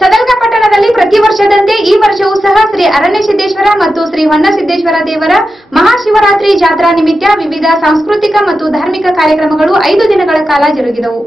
ಸದರ್ಗ ಪಟ್ಟಣದಲ್ಲಿ ಪ್ರತಿ ವರ್ಷದಂತೆ ಈ ವರ್ಷವೂ ಸಹ ಶ್ರೀ ಅರಣ್ಯ ಸಿದ್ದೇಶ್ವರ ಮತ್ತು ಶ್ರೀ ಹೊನ್ನಸಿದ್ದೇಶ್ವರ ದೇವರ ಮಹಾಶಿವರಾತ್ರಿ ಜಾತ್ರಾ ನಿಮಿತ್ತ ವಿವಿಧ ಸಾಂಸ್ಕೃತಿಕ ಮತ್ತು ಧಾರ್ಮಿಕ ಕಾರ್ಯಕ್ರಮಗಳು ಐದು ದಿನಗಳ ಕಾಲ ಜರುಗಿದವು.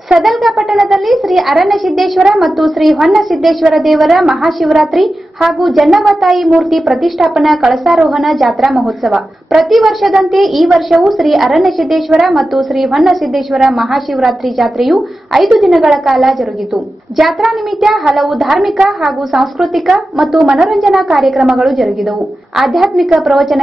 ಸದಲ್ಗ ಪಟ್ಟಣದಲ್ಲಿ ಶ್ರೀ ಅರಣ್ಯ ಸಿದ್ದೇಶ್ವರ ಮತ್ತು ಶ್ರೀ ಹೊನ್ನ ಸಿದ್ದೇಶ್ವರ ದೇವರ ಮಹಾಶಿವರಾತ್ರಿ ಹಾಗೂ ಜನ್ನಮತಾಯಿ ಮೂರ್ತಿ ಪ್ರತಿಷ್ಠಾಪನಾ ಕಳಸಾರೋಹಣ ಜಾತ್ರಾ ಮಹೋತ್ಸವ. ಪ್ರತಿ ವರ್ಷದಂತೆ ಈ ವರ್ಷವೂ ಶ್ರೀ ಅರಣ್ಯ ಸಿದ್ದೇಶ್ವರ ಮತ್ತು ಶ್ರೀ ಹೊನ್ನ ಸಿದ್ದೇಶ್ವರ ಮಹಾಶಿವರಾತ್ರಿ ಜಾತ್ರೆಯು ಐದು ದಿನಗಳ ಕಾಲ ಜರುಗಿತು. ಜಾತ್ರಾ ನಿಮಿತ್ತ ಹಲವು ಧಾರ್ಮಿಕ ಹಾಗೂ ಸಾಂಸ್ಕೃತಿಕ ಮತ್ತು ಮನೋರಂಜನಾ ಕಾರ್ಯಕ್ರಮಗಳು ಜರುಗಿದವು. ಆಧ್ಯಾತ್ಮಿಕ ಪ್ರವಚನ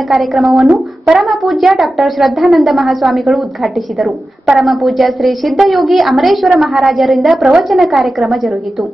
ಕಾರ್ಯಕ್ರಮವನ್ನು ಪರಮ ಪೂಜ್ಯ ಡಾಕ್ಟರ್ ಶ್ರದ್ಧಾನಂದ ಮಹಾಸ್ವಾಮಿಗಳು ಉದ್ಘಾಟಿಸಿದರು. ಪರಮ ಪೂಜ್ಯ ಶ್ರೀ ಸಿದ್ದಯೋಗಿ ಅಮರೇಶ್ವರ ಮಹಾರಾಜರಿಂದ ಪ್ರವಚನ ಕಾರ್ಯಕ್ರಮ ಜರುಗಿತು.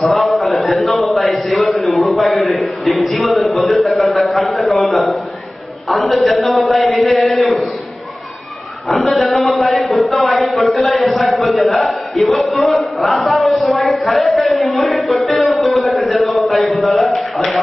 ಸದಾಕಾಲ ಜನ್ನಮ್ಮ ತಾಯಿ ಸೇವಕ ನೀವು ಉಡುಪಾಗಿರಿ ನಿಮ್ಮ ಜೀವನದಲ್ಲಿ ಬಂದಿರತಕ್ಕಂಥ ಕಂಟಕವನ್ನ ಅಂದ ಜನ್ನಮ್ಮ ತಾಯಿ ನಿನ್ನೆ ಹೇಳಿ ನೀವು. ಅಂದ ಜನ್ನಮ್ಮ ತಾಯಿ ಗುಪ್ತವಾಗಿ ತೊಟ್ಟಿಲ ಎಸಾಕ್ ಬಂದಿಲ್ಲ. ಇವತ್ತು ರಾಸಾರೋಸವಾಗಿ ಕರೆ ಕೈ ನಿಮ್ಮ ಊರಿಗೆ ತೊಟ್ಟಿಲ ತಗೋದಕ್ಕೆ ಜನ್ನಮ್ಮ ತಾಯಿ ಬಂದಾಳ ಅದಕ್ಕೆ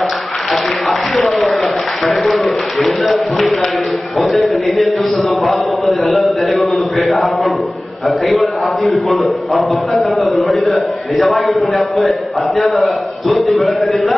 ಆಶೀರ್ವಾದವನ್ನ ಪಡೆಕೊಂಡು ಎಲ್ಲ ಭೂಮಿಗಾಗಿ ಬಹುತೇಕ ನಿನ್ನೆ ದಿವಸ ನಾವು ಬಾಲ್ ಎಲ್ಲರ ತೆರೆಗಳನ್ನು ಬೇಟ ಹಾಕೊಂಡು ಕೈ ಹಾಕಿ ಇಟ್ಕೊಂಡು ಅವ್ರು ಬರ್ತಕ್ಕಂಥದ್ದು ನೋಡಿದ್ರೆ ನಿಜವಾಗಿ ಪುಣ್ಯಾತ್ಮೆ ಅಜ್ಞಾನ ಜ್ಯೋತಿ ಬೆಳಕದಿಂದ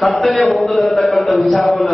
ಕತ್ತಲೆ ಹೋಗದಂತಕ್ಕಂಥ ವಿಚಾರವನ್ನ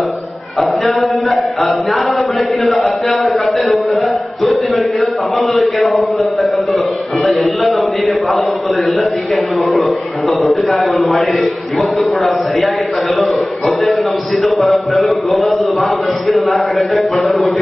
ಅಜ್ಞಾನದಿಂದ ಜ್ಞಾನದ ಬೆಳಕಿನಿಂದ ಅಜ್ಞಾನದ ಕತ್ತಲೆ ಹೋಗದ ಜ್ಯೋತಿ ಬೆಳಕಿನ ಸಂಬಂಧದ ಕೇಳ ಹೋಗದಂತಕ್ಕಂಥದ್ದು ಅಂತ ಎಲ್ಲ ನಮ್ಮ ನೀವೇ ಪಾಲ್ಗೊಳ್ತಾರೆ ಎಲ್ಲ ಟೀಕೆ ಹೆಣ್ಣು ಮಕ್ಕಳು ಅಂತ ದೊಡ್ಡ ಕಾರ್ಯವನ್ನು ಮಾಡಿ ಇವತ್ತು ಕೂಡ ಸರಿಯಾಗಿ ತಾವೆಲ್ಲರೂ ಒಂದೇ ನಮ್ಮ ಸಿದ್ಧ ಪರಂಪರೆ ಗೋವಾಸದ ಭಾನು ದರ್ಶನ ನಾಲ್ಕು ಗಂಟೆಗೆ ಹಾಗೆ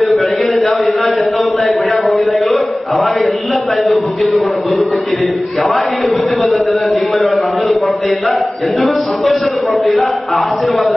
ನೀವು ಬೆಳಗಿನ ಜಾವ ಜನವ ತಾಯಿ ಗುಡಿಯಾಗ ಹೋಗಿದಾಗಲೂ ಅವಾಗ ಎಲ್ಲ ತಾಯಿಗಳು ಬುದ್ಧಿ ತಗೊಂಡು ದುಡ್ಡು ಕೊಟ್ಟಿರಿ ಯಾವಾಗ ಇಲ್ಲಿ ಬುದ್ಧಿ ಬಂದಂತಂದ್ರೆ ನಿಮ್ಮ ಅನ್ನೋದು ಕೊರತೆ ಇಲ್ಲ ಎಂದಿಗೂ ಸಂತೋಷದ ಕೊರತೆ ಇಲ್ಲ. ಆ ಆಶೀರ್ವಾದ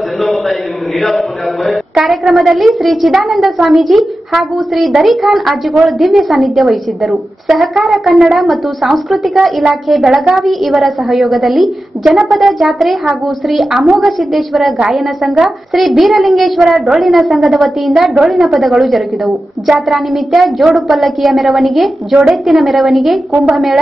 ತಾಯಿ ನಿಮ್ಗೆ ನೀಡೋ ಪುಣ್ಯಾತ್ಮರೆ ಕಾರ್ಯಕ್ರಮದಲ್ಲಿ ಶ್ರೀ ಚಿದಾನಂದ ಸ್ವಾಮೀಜಿ ಹಾಗೂ ಶ್ರೀ ದರಿಖಾನ್ ಅಜ್ಜಿಗೋಳ್ ದಿವ್ಯ ಸಾನ್ನಿಧ್ಯ ವಹಿಸಿದ್ದರು. ಸಹಕಾರ ಕನ್ನಡ ಮತ್ತು ಸಾಂಸ್ಕೃತಿಕ ಇಲಾಖೆ ಬೆಳಗಾವಿ ಇವರ ಸಹಯೋಗದಲ್ಲಿ ಜನಪದ ಜಾತ್ರೆ ಹಾಗೂ ಶ್ರೀ ಅಮೋಘ ಸಿದ್ದೇಶ್ವರ ಗಾಯನ ಸಂಘ, ಶ್ರೀ ಬೀರಲಿಂಗೇಶ್ವರ ಡೊಳ್ಳಿನ ಸಂಘದ ವತಿಯಿಂದ ಡೊಳ್ಳಿನ ಪದಗಳು ಜರುಗಿದವು. ಜಾತ್ರಾ ನಿಮಿತ್ತ ಜೋಡು ಪಲ್ಲಕ್ಕಿಯ ಮೆರವಣಿಗೆ, ಜೋಡೆತ್ತಿನ ಮೆರವಣಿಗೆ, ಕುಂಭಮೇಳ,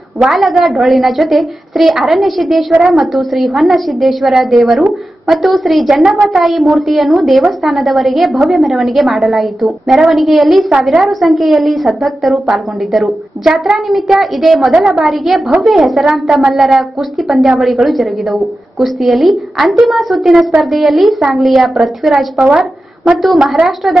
ವಾಲಗ ಡೊಳ್ಳಿನ ಜೊತೆ ಶ್ರೀ ಅರಣ್ಯ ಸಿದ್ದೇಶ್ವರ ಮತ್ತು ಶ್ರೀ ಹೊನ್ನ ಸಿದ್ದೇಶ್ವರ ದೇವರು ಮತ್ತು ಶ್ರೀ ಜನ್ನಮ್ಮ ತಾಯಿ ಮೂರ್ತಿಯನ್ನು ದೇವಸ್ಥಾನದವರೆಗೆ ಭವ್ಯ ಮೆರವಣಿಗೆ ಮಾಡಲಾಯಿತು. ಮೆರವಣಿಗೆಯಲ್ಲಿ ಸಾವಿರಾರು ಸಂಖ್ಯೆಯಲ್ಲಿ ಸದ್ಭಕ್ತರು ಪಾಲ್ಗೊಂಡಿದ್ದರು. ಜಾತ್ರಾ ನಿಮಿತ್ತ ಇದೇ ಮೊದಲ ಬಾರಿಗೆ ಭವ್ಯ ಹೆಸರಾಂತ ಮಲ್ಲರ ಕುಸ್ತಿ ಪಂದ್ಯಾವಳಿಗಳು ಜರುಗಿದವು. ಕುಸ್ತಿಯಲ್ಲಿ ಅಂತಿಮ ಸುತ್ತಿನ ಸ್ಪರ್ಧೆಯಲ್ಲಿ ಸಾಂಗ್ಲಿಯ ಪೃಥ್ವಿರಾಜ್ ಪವಾರ್ ಮತ್ತು ಮಹಾರಾಷ್ಟ್ರದ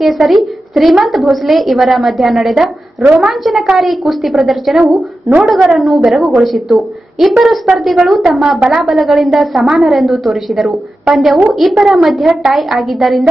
ಕೇಸರಿ ಶ್ರೀಮಂತ್ ಭೋಸ್ಲೆ ಇವರ ಮಧ್ಯ ನಡೆದ ರೋಮಾಂಚನಕಾರಿ ಕುಸ್ತಿ ಪ್ರದರ್ಶನವು ನೋಡುಗರನ್ನು ಬೆರಗುಗೊಳಿಸಿತ್ತು. ಇಬ್ಬರು ಸ್ಪರ್ಧಿಗಳು ತಮ್ಮ ಬಲಾಬಲಗಳಿಂದ ಸಮಾನರೆಂದು ತೋರಿಸಿದರು. ಪಂದ್ಯವು ಇಬ್ಬರ ಮಧ್ಯ ಟೈ ಆಗಿದ್ದರಿಂದ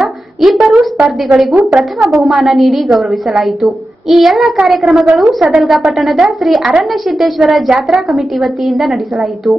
ಇಬ್ಬರು ಸ್ಪರ್ಧಿಗಳಿಗೂ ಪ್ರಥಮ ಬಹುಮಾನ ನೀಡಿ ಗೌರವಿಸಲಾಯಿತು. ಈ ಎಲ್ಲ ಕಾರ್ಯಕ್ರಮಗಳು ಸದಲ್ಗಾ ಪಟ್ಟಣದ ಶ್ರೀ ಅರಣ್ಯ ಸಿದ್ದೇಶ್ವರ ಜಾತ್ರಾ ಕಮಿಟಿ ವತಿಯಿಂದ ನಡೆಸಲಾಯಿತು.